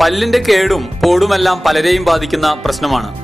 പല്ലിന്റെ കേടും പോടുമെല്ലാം പലരെയും ബാധിക്കുന്ന പ്രശ്നമാണ്.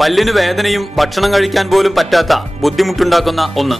പല്ലിന് വേദനയും ഭക്ഷണം കഴിക്കാൻ പോലും പറ്റാത്ത ബുദ്ധിമുട്ടുണ്ടാക്കുന്ന ഒന്ന്.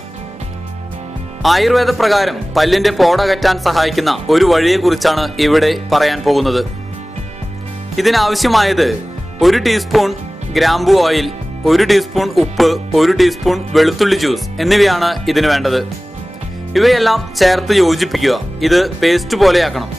ആയുർവേദ പ്രകാരം പല്ലിന്റെ പോടകറ്റാൻ സഹായിക്കുന്ന ഒരു വഴിയെക്കുറിച്ചാണ് ഇവിടെ പറയാൻ പോകുന്നത്. ഇതിനാവശ്യമായത് ഒരു ടീസ്പൂൺ ഗ്രാമ്പു ഓയിൽ ഒരു ടീസ്പൂൺ ഉപ്പ് ഒരു ടീസ്പൂൺ വെളുത്തുള്ളി ജ്യൂസ് എന്നിവയാണ് ഇതിന് വേണ്ടത്. ഇവയെല്ലാം ചേർത്ത് യോജിപ്പിക്കുക. ഇത് പേസ്റ്റ് പോലെയാക്കണം.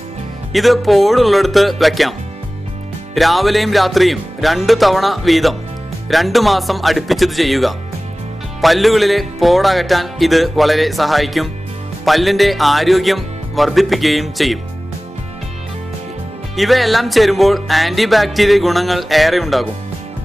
ഇത് പോടുള്ളിടത്ത് വെക്കാം. രാവിലെയും രാത്രിയും രണ്ടു തവണ വീതം രണ്ടു മാസം അടുപ്പിച്ചത് ചെയ്യുക. പല്ലുകളിലെ പോടകറ്റാൻ ഇത് വളരെ സഹായിക്കും. പല്ലിന്റെ ആരോഗ്യം വർദ്ധിപ്പിക്കുകയും ചെയ്യും. ഇവയെല്ലാം ചേരുമ്പോൾ ആന്റി ബാക്ടീരിയ ഗുണങ്ങൾ ഏറെ ഉണ്ടാകും.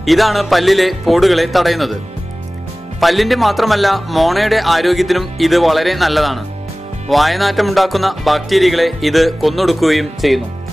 ഇതാണ് പല്ലിലെ പോടുകളെ തടയുന്നത്. പല്ലിന്റെ മാത്രമല്ല മോണയുടെ ആരോഗ്യത്തിനും ഇത് വളരെ നല്ലതാണ്. വായനാറ്റം ഉണ്ടാക്കുന്ന ബാക്ടീരിയകളെ ഇത് കൊന്നൊടുക്കുകയും ചെയ്യുന്നു.